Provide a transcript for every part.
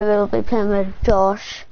will be playing with Josh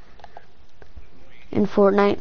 in Fortnite.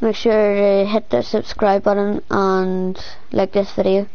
Make sure to hit the subscribe button and like this video.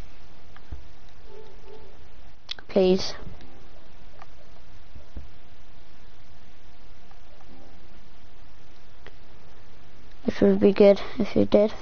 Please. It would be good if you did.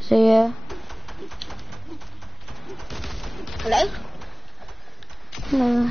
So yeah. Hello? Hello.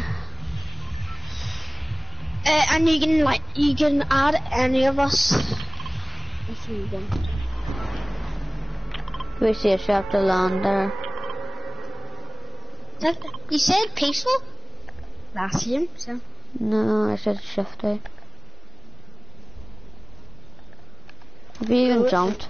Uh, and you can like you can add any of us if you want. We see if you have to land there. That- You said peaceful last game, so No, I said shift Have you even jumped?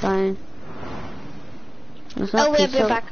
Fine. Oh wait, we're peaceful. back.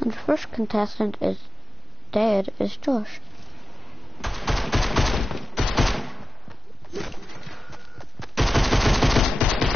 And the first contestant is dead is Josh.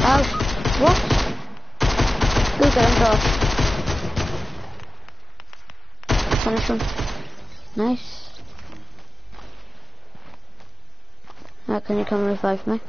Oh, what? Go get him, Josh. Him. Nice. Now can you come and revive me?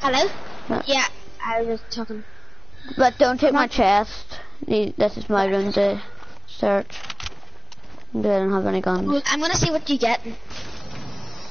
Hello? Yeah. Yeah, I was just talking. But don't take my chest. This is my room to search. I don't have any guns. Well, I'm gonna see what you get.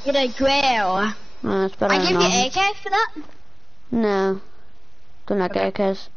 Get a. No, it's better I give you. AK for that. No. Don't like Okay. AKs.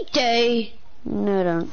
You do. No, I don't.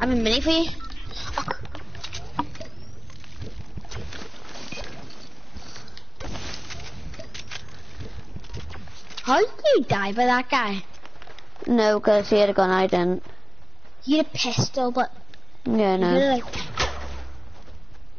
I'm a mini for you. How did you die by that guy? No, because he had a gun, I didn't. He had a pistol, but Yeah, you no. really like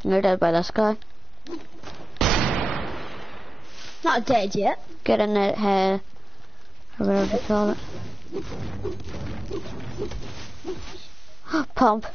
You're dead by this guy. not dead yet. Get in it, head. Or whatever you call it. Pump.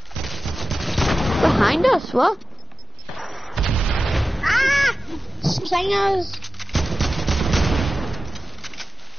Behind us, what? Ah! Slingers!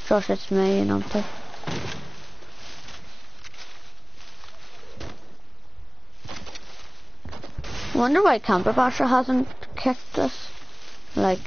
Josh, it's me, you know. but- I wonder why Camper Basher hasn't kicked us. Like,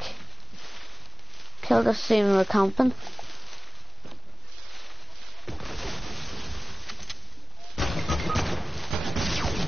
killed us we were camping.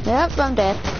Yep, I'm dead.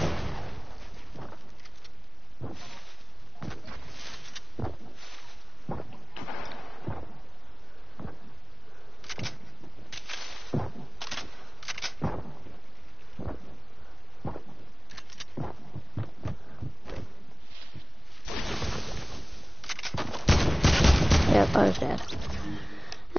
Was dead.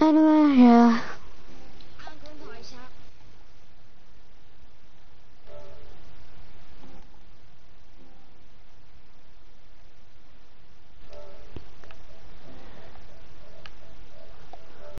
Anyway, yeah.